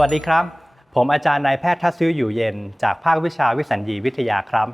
วัสดีครับ ผมอาจารย์นายแพทย์ทัศน์อยู่เย็น จากภาควิชาวิสัญญีวิทยาครับ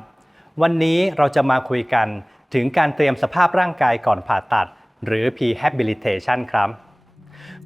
วันนี้เราจะมาคุยกันถึงการเตรียมสภาพร่างกายก่อนผ่าตัด หรือ prehabilitation ครับ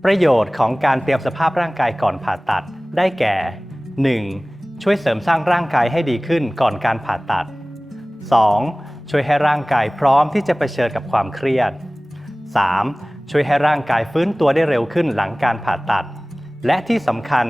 ประโยชน์ของการเตรียมสภาพร่างกายก่อนผ่าตัด ได้แก่ 1. ช่วยเสริมสร้างร่างกายให้ดีขึ้นก่อนการผ่าตัด 2. ช่วยให้ร่างกายพร้อมที่จะเผชิญกับความเครียด 3. ช่วยให้ร่างกายฟื้นตัวได้เร็วขึ้นหลังการผ่าตัด และที่สำคัญ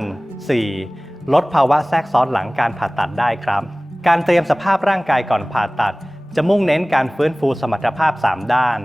4. ลดภาวะแทรกซ้อนหลังการผ่าตัดได้ครับ การเตรียมสภาพร่างกายก่อนผ่าตัด จะมุ่งเน้นการฟื้นฟูสมรรถภาพ 3 ด้าน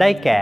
ได้แก่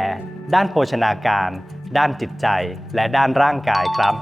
ด้านโภชนาการ ด้านจิตใจ และด้านร่างกายครับ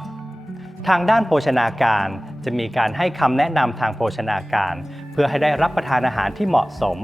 ทางด้านโภชนาการจะมีการให้คำแนะนำทางโภชนาการ เพื่อให้ได้รับประทานอาหารที่เหมาะสม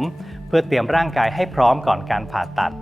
เพื่อเตรียมร่างกายให้พร้อมก่อนการผ่าตัด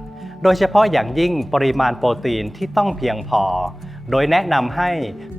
โดยเฉพาะอย่างยิ่งปริมาณโปรตีนที่ต้องเพียงพอ โดยแนะนำให้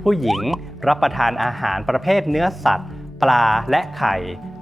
ผู้หญิงรับประทานอาหารประเภทเนื้อสัตว์ ปลาและไข่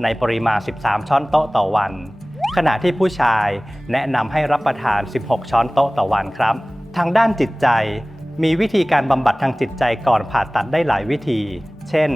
ในปริมาณ 13 ช้อนโต๊ะต่อวัน ขณะที่ผู้ชายแนะนำให้รับประทาน 16 ช้อนโต๊ะต่อวันครับ ทางด้านจิตใจ มีวิธีการบำบัดทางจิตใจก่อนผ่าตัดได้หลายวิธี เช่น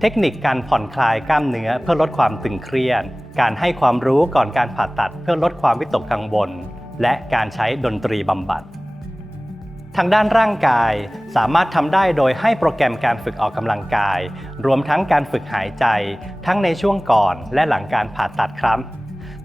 เทคนิคการผ่อนคลายกล้ามเนื้อเพื่อลดความตึงเครียด การให้ความรู้ก่อนการผ่าตัดเพื่อลดความวิตกกังวลและการใช้ดนตรีบำบัด ทางด้านร่างกายสามารถทำได้โดยให้โปรแกรมการฝึกออกกำลังกาย รวมทั้งการฝึกหายใจ ทั้งในช่วงก่อนและหลังการผ่าตัดครับ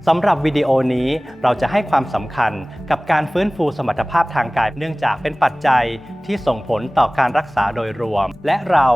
สำหรับวิดีโอนี้เราจะให้ความสำคัญกับการฟื้นฟูสมรรถภาพทางกาย เนื่องจากเป็นปัจจัยที่ส่งผลต่อการรักษาโดยรวม และเรา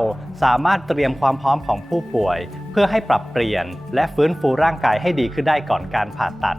สามารถเตรียมความพร้อมของผู้ป่วย เพื่อให้ปรับเปลี่ยน และฟื้นฟูร่างกายให้ดีขึ้นได้ก่อนการผ่าตัด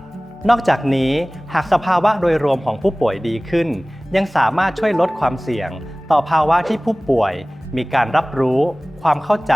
นอกจากนี้หากสภาวะโดยรวมของผู้ป่วยดีขึ้น ยังสามารถช่วยลดความเสี่ยง ต่อภาวะที่ผู้ป่วย มีการรับรู้ ความเข้าใจ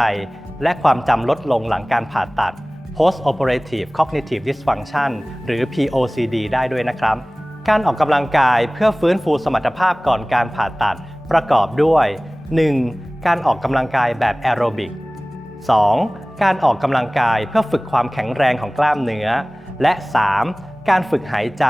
และความจำลดลงหลังการผ่าตัด post operative cognitive dysfunction หรือ POCD ได้ด้วยนะครับ การออกกำลังกายเพื่อฟื้นฟูสมรรถภาพก่อนการผ่าตัด ประกอบด้วย 1. การออกกำลังกายแบบแอโรบิก 2. การออกกำลังกายเพื่อฝึกความแข็งแรงของกล้ามเนื้อ และ 3. การฝึกหายใจ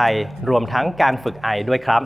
รวมทั้งการฝึกไอด้วยครับ